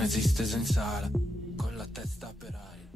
mesi steso in sala, con la testa per aria.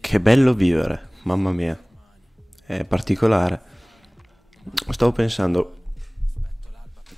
Che bello vivere, mamma mia. È particolare. Stavo pensando,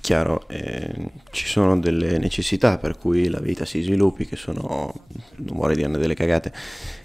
chiaro, eh, ci sono delle necessità per cui la vita si sviluppi, che sono, non vorrei dirne delle cagate,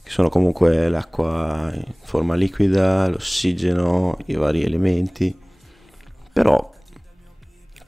che sono comunque l'acqua in forma liquida, l'ossigeno, i vari elementi. Però,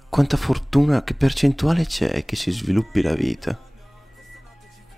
quanta fortuna, che percentuale c'è che si sviluppi la vita?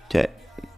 Cioè,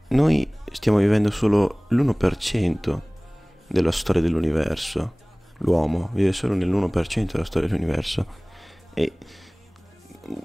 noi stiamo vivendo solo l'1% della storia dell'universo. L'uomo vive solo nell'1% della storia dell'universo. E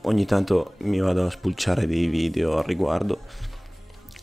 ogni tanto mi vado a spulciare dei video al riguardo.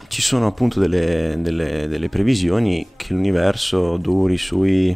Ci sono appunto delle, delle, delle previsioni che l'universo duri sui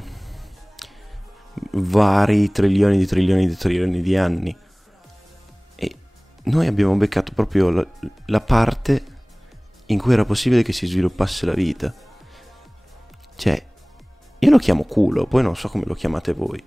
vari trilioni di trilioni di trilioni di anni. E noi abbiamo beccato proprio la, la parte in cui era possibile che si sviluppasse la vita. Cioè, io lo chiamo culo, poi non so come lo chiamate voi.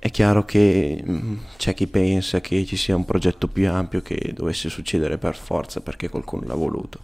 È chiaro che mm, c'è chi pensa che ci sia un progetto più ampio che dovesse succedere per forza perché qualcuno l'ha voluto.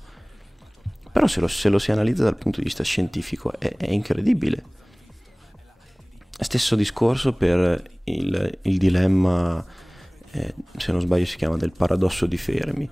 Però se lo, se lo si analizza dal punto di vista scientifico è, è incredibile. Stesso discorso per il, il dilemma, eh, se non sbaglio si chiama del paradosso di Fermi.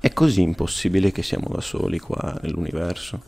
È, così impossibile che siamo da soli qua nell'universo.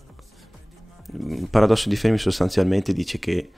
Il paradosso di Fermi sostanzialmente dice che,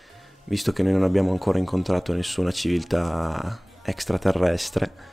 visto che noi non abbiamo ancora incontrato nessuna civiltà extraterrestre,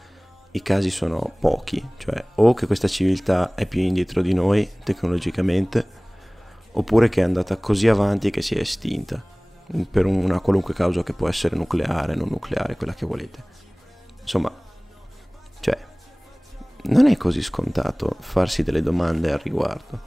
i casi sono pochi, cioè o che questa civiltà è più indietro di noi tecnologicamente, oppure che è andata così avanti che si è estinta, per una qualunque causa che può essere nucleare, non nucleare, quella che volete. Insomma, non è così scontato farsi delle domande al riguardo.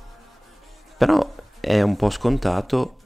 Però è un po' scontato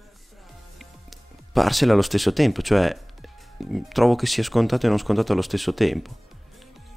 farsela allo stesso tempo, cioè trovo che sia scontato e non scontato allo stesso tempo.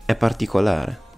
È particolare.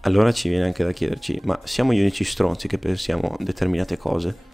Allora ci viene anche da chiederci, ma siamo gli unici stronzi che pensiamo determinate cose?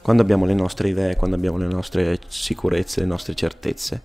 Quando abbiamo le nostre idee, quando abbiamo le nostre sicurezze, le nostre certezze?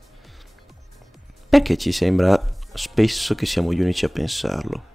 Perché ci sembra spesso che siamo gli unici a pensarlo.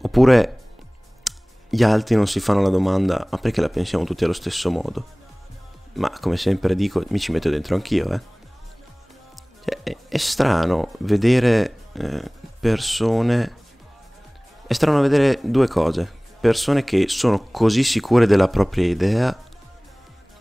Oppure gli altri non si fanno la domanda, ma perché la pensiamo tutti allo stesso modo? Ma come sempre dico, mi ci metto dentro anch'io, eh. Cioè, è, strano vedere eh, persone... È strano vedere due cose. Persone che sono così sicure della propria idea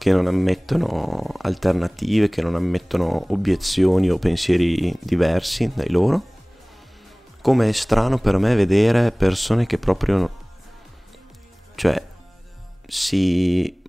che non ammettono alternative, che non ammettono obiezioni o pensieri diversi dai loro. Come è strano per me vedere persone che proprio, cioè, si,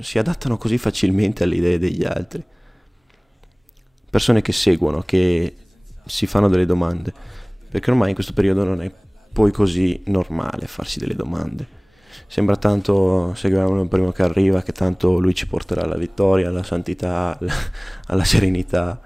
si adattano così facilmente alle idee degli altri. Persone che seguono, che si fanno delle domande. Perché ormai in questo periodo non è poi così normale farsi delle domande sembra tanto seguiamo il primo che arriva, che tanto lui ci porterà alla vittoria, alla santità, alla serenità.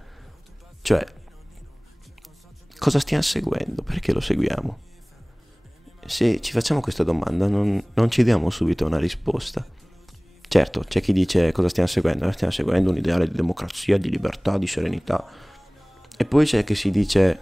Cioè, cosa stiamo seguendo? Perché lo seguiamo? Se ci facciamo questa domanda non, non ci diamo subito una risposta. Certo, c'è chi dice cosa stiamo seguendo, stiamo seguendo un ideale di democrazia, di libertà, di serenità. E poi c'è chi si dice,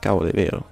cavolo è vero,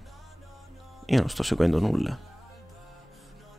io non sto seguendo nulla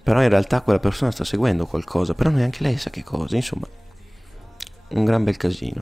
però in realtà quella persona sta seguendo qualcosa, però neanche lei sa che cosa, insomma, un gran bel casino.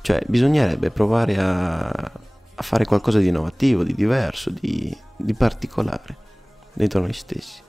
Cioè, bisognerebbe provare a, a fare qualcosa di innovativo, di diverso, di, di particolare dentro noi stessi.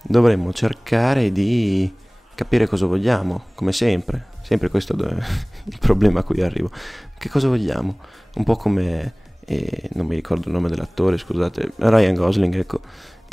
Dovremmo cercare di capire cosa vogliamo, come sempre. Sempre questo è il problema a cui arrivo. Che cosa vogliamo? Un po' come, eh, non mi ricordo il nome dell'attore, scusate, Ryan Gosling, ecco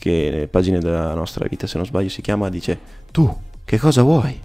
che nelle pagine della nostra vita, se non sbaglio, si chiama, dice tu che cosa vuoi?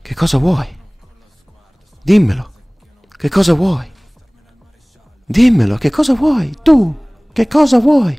Che cosa vuoi? Dimmelo. Che cosa vuoi? Dimmelo, che cosa vuoi? Tu, che cosa vuoi?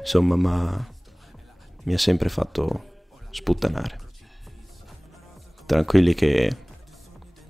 Insomma, ma mi ha sempre fatto sputtanare. Tranquilli che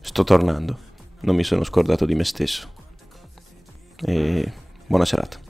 sto tornando, non mi sono scordato di me stesso. E buona serata.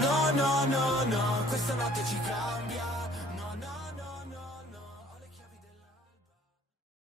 No, no, no, no, questa notte ci cambia